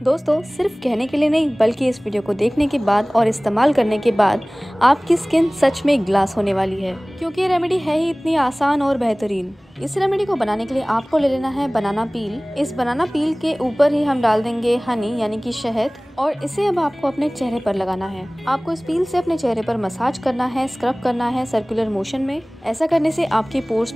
दोस्तों, सिर्फ़ कहने के लिए नहीं, बल्कि इस वीडियो को देखने के बाद और इस्तेमाल करने के बाद आपकी स्किन सच में ग्लास होने वाली है। क्योंकि ये रेमेडी है ही इतनी आसान और बेहतरीन। इस रेमेडी को बनाने के लिए आपको ले लेना है बनाना पील इस बनाना पील के ऊपर ही हम डाल देंगे हनी यानी कि शहद, और इसे अब आपको अपने चेहरे पर लगाना है। आपको इस पील से अपने चेहरे पर मसाज करना है स्क्रब करना है सर्कुलर मोशन में। ऐसा करने से आपके पोर्स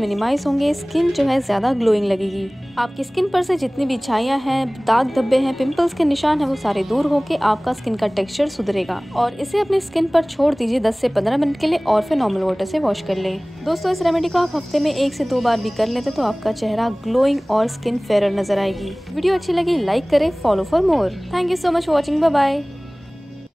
मिनिमाइज होंगे स्किन जो है ज़्यादा ग्लोइंग लगेगी। आपकी स्किन पर से जितनी भी छाइयाँ हैं, दाग धब्बे हैं पिंपल्स के निशान हैं, वो सारे दूर होके आपका स्किन का टेक्सचर सुधरेगा। और इसे अपनी स्किन पर छोड़ दीजिए 10 से 15 मिनट के लिए और फिर नॉर्मल वाटर से वॉश कर लें। दोस्तों, इस रेमेडी को आप हफ़्ते में एक से दो बार भी कर लेते तो आपका चेहरा ग्लोइंग और स्किन फेयर नज़र आएगी। वीडियो अच्छी लगी लाइक करे follow for more thank you so much watching bye